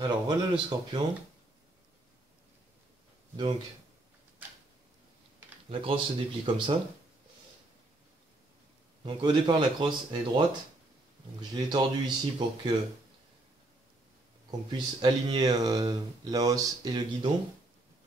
Alors voilà le scorpion. Donc la crosse se déplie comme ça. Donc au départ la crosse est droite. Je l'ai tordue ici pour que qu'on puisse aligner euh, la hausse et le guidon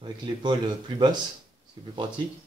avec l'épaule plus basse, c'est plus pratique.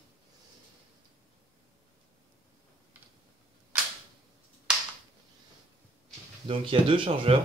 Donc il y a deux chargeurs,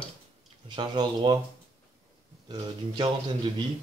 un chargeur droit d'une quarantaine de billes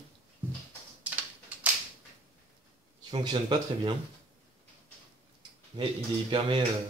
qui fonctionne pas très bien, mais il, permet, euh,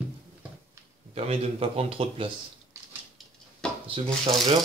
il permet de ne pas prendre trop de place. Le second chargeur,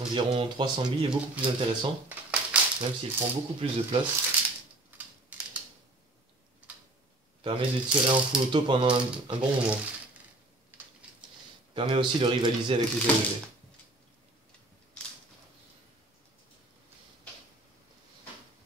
environ 300 billes, est beaucoup plus intéressant, même s'il prend beaucoup plus de place. Permet de tirer en full auto pendant un bon moment permet aussi de rivaliser avec les AEG.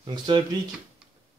Donc cette réplique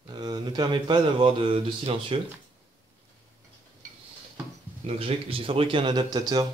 euh, ne permet pas d'avoir de, silencieux. Donc j'ai fabriqué un adaptateur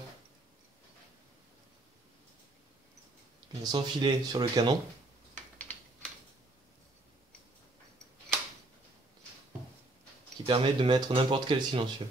sans filet sur le canon. qui permet de mettre n'importe quel silencieux.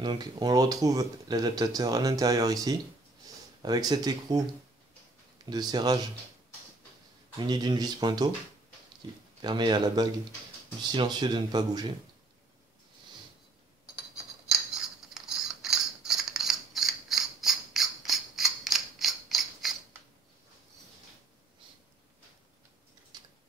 Donc on l'adaptateur à l'intérieur ici, avec cet écrou de serrage muni d'une vis pointeau, qui permet à la bague du silencieux de ne pas bouger.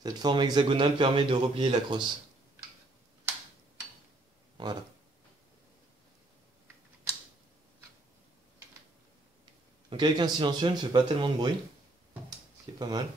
Cette forme hexagonale permet de replier la crosse. Voilà. Donc avec un silencieux, il ne fait pas tellement de bruit, ce qui est pas mal.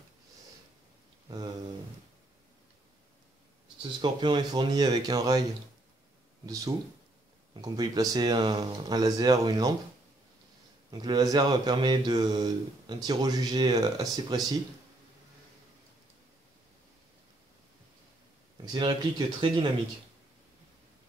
Euh, ce scorpion est fourni avec un rail dessous, donc on peut y placer un, laser ou une lampe. Donc le laser permet de, un tir au jugé assez précis. C'est une réplique très dynamique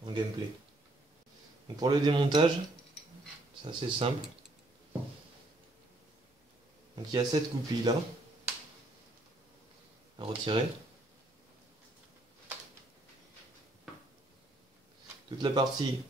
en gameplay. Pour le démontage, c'est assez simple. Donc il y a cette goupille là à retirer. Toute la partie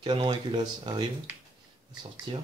canon et culasse arrive à sortir.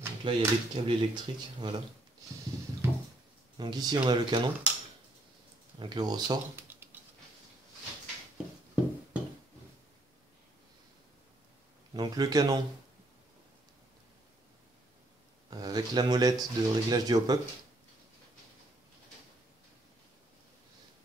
Donc là il y a les câbles électriques, voilà. Donc ici on a le canon avec le ressort. Donc le canon euh, avec la molette de réglage du hop-up.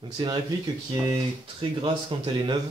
C'est une réplique qui est très grasse quand elle est neuve.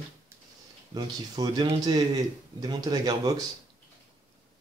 Donc il faut démonter, démonter la gearbox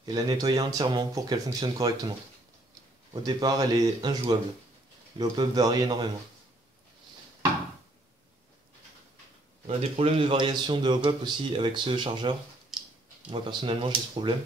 et la nettoyer entièrement pour qu'elle fonctionne correctement. Au départ elle est injouable. Le hop-up varie énormément. On a des problèmes de variation de hop-up aussi avec ce chargeur. Moi personnellement j'ai ce problème.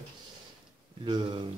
Le,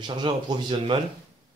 chargeur approvisionne mal.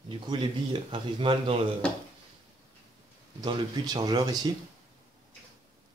Du coup les billes arrivent mal dans le, dans le puits de chargeur ici.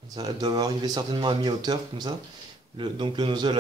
Ça doit arriver certainement à mi-hauteur comme ça. donc le nozzle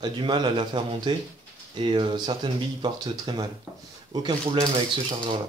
a, du mal à la faire monter et euh, certaines billes partent très mal. Aucun problème avec ce chargeur là.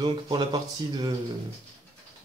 Donc pour la partie de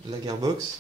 la gearbox,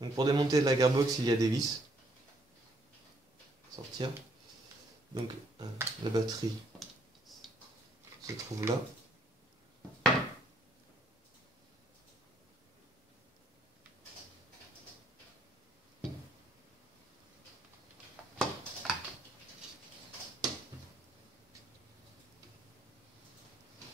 donc pour démonter la gearbox il y a des vis. Sortir. Donc euh, la batterie se trouve là.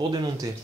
pour démonter,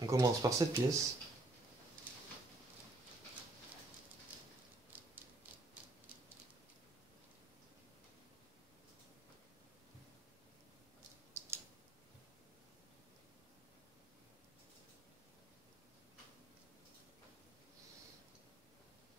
on commence par cette pièce.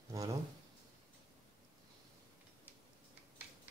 Voilà.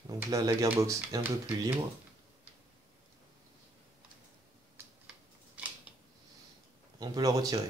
Donc là, la gearbox est un peu plus libre. On peut la retirer.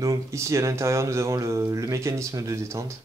Donc ici à l'intérieur nous avons le, mécanisme de détente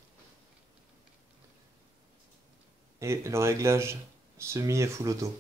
et le réglage semi et full auto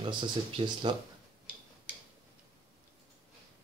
grâce à cette pièce là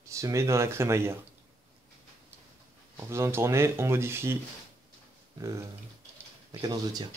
qui se met dans la crémaillère. En faisant tourner, on modifie la cadence de tir.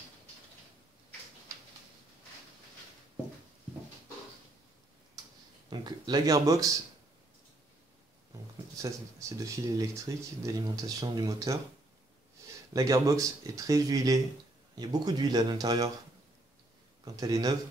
Donc la gearbox, ça c'est de fil électrique d'alimentation du moteur. La gearbox est très huilée, il y a beaucoup d'huile à l'intérieur quand elle est neuve.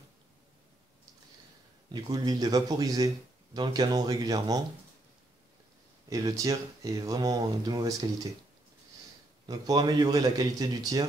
Du coup l'huile est vaporisée dans le canon régulièrement et le tir est vraiment de mauvaise qualité. Donc pour améliorer la qualité du tir,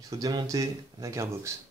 il faut démonter la gearbox.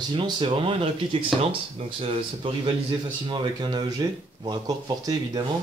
Sinon c'est vraiment une réplique excellente, donc ça, peut rivaliser facilement avec un AEG, bon à courte portée évidemment,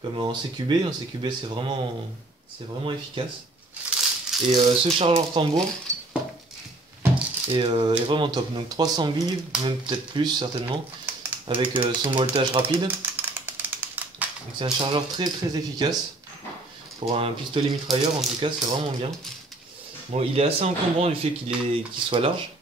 comme en CQB, en CQB c'est vraiment, vraiment efficace. Et euh, ce chargeur tambour euh, est, vraiment top, donc 300 billes, même peut-être plus certainement, avec euh, son voltage rapide, c'est un chargeur très très efficace. Pour un pistolet mitrailleur en tout cas c'est vraiment bien. Bon il est assez encombrant du fait qu'il soit large.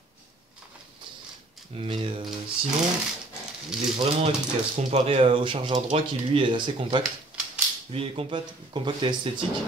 Mais euh, sinon il est vraiment efficace comparé au chargeur droit qui lui est assez compact. Lui est compact, compact et esthétique.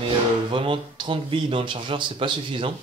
Mais euh, vraiment 30 billes dans le chargeur c'est pas suffisant.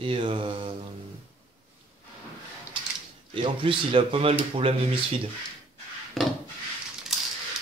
Et, euh, et en plus il a pas mal de problèmes de misfeed.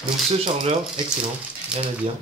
Donc ce chargeur, excellent, rien à dire.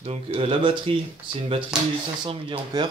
Donc la batterie, c'est une batterie 500 mAh,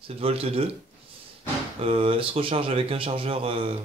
7 v 2. Elle se recharge avec un chargeur euh,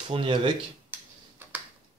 fourni avec.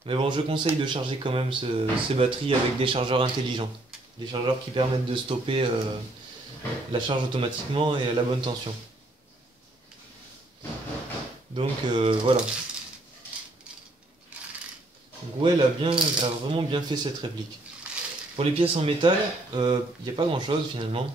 Mais bon, je conseille de charger quand même ces batteries avec des chargeurs intelligents. Des chargeurs qui permettent de stopper euh, la charge automatiquement et à la bonne tension. Donc voilà, donc a, vraiment bien fait cette réplique. Pour les pièces en métal, il euh, n'y a pas grand chose finalement.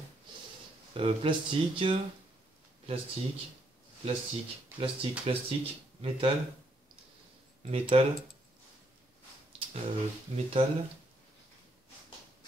Euh, plastique, plastique, plastique, plastique, plastique, métal, métal, euh, métal,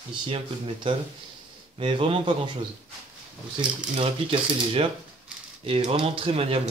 ici un peu de métal, mais vraiment pas grand chose. C'est une réplique assez légère et vraiment très maniable.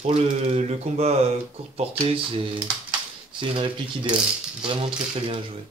pour le, le combat courte portée, c'est une réplique idéale. Vraiment très très bien joué.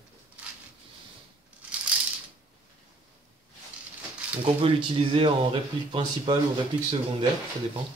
Donc on peut l'utiliser en réplique principale ou réplique secondaire, ça dépend.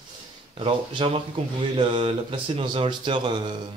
Alors j'ai remarqué qu'on pouvait la, placer dans un holster, euh,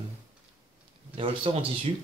un holster en tissu.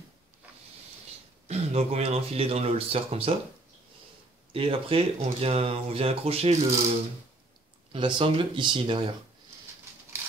Donc on vient l'enfiler dans le holster comme ça. Et après on vient, on vient accrocher la sangle ici derrière.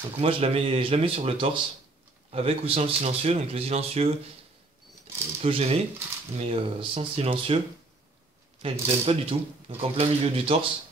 Donc moi je la mets, je la mets sur le torse avec ou sans le silencieux. Donc le silencieux peut gêner, mais euh, sans silencieux, elle ne gêne pas du tout. Donc en plein milieu du torse,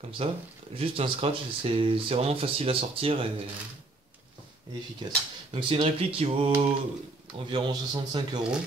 comme ça, juste un scratch, c'est vraiment facile à sortir et, efficace. Donc c'est une réplique qui vaut environ 65 euros,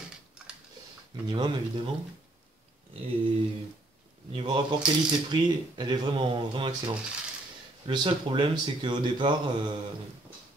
minimum évidemment. Et niveau rapport qualité-prix, elle est vraiment, vraiment excellente. Le seul problème, c'est qu'au départ, euh,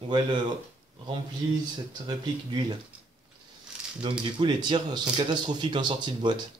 où elle remplit cette réplique d'huile. Donc du coup les tirs sont catastrophiques en sortie de boîte.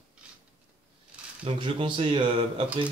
Donc je conseille euh, après,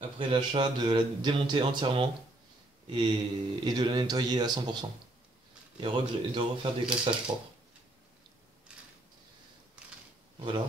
après l'achat de la démonter entièrement et, de la nettoyer à 100%. Et, de refaire des glaçages propres. Voilà.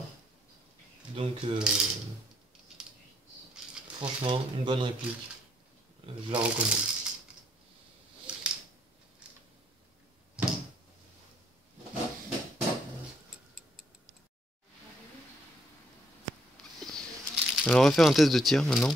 Donc euh, franchement une bonne réplique. Euh, je la recommande. Alors on va faire un test de tir maintenant.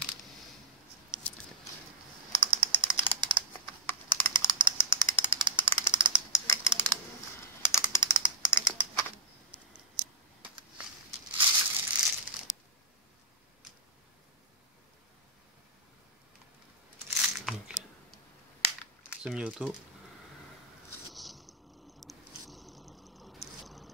Semi-auto.